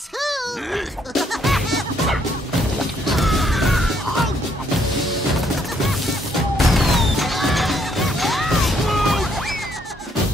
Guess who?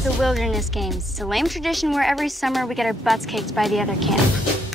The Wilderness Games. It's a lame tradition where every summer we get our butts kicked by the other camp.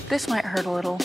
This might hurt a little.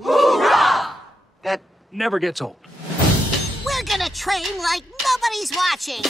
Hoorah! That never gets old. We're gonna train like nobody's watching.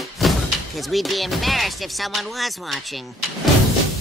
Because we'd be embarrassed if someone was watching.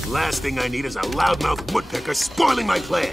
Last thing I need is a loudmouth woodpecker spoiling my plan.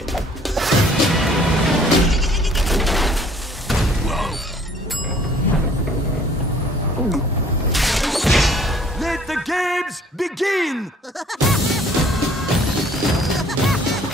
Let the games begin!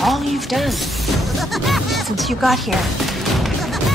All you've done since you got here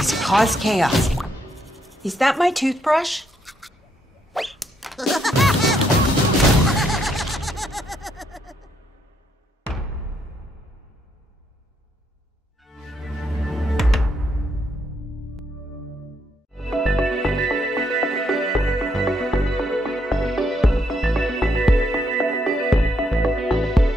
is cause chaos. Is that my toothbrush?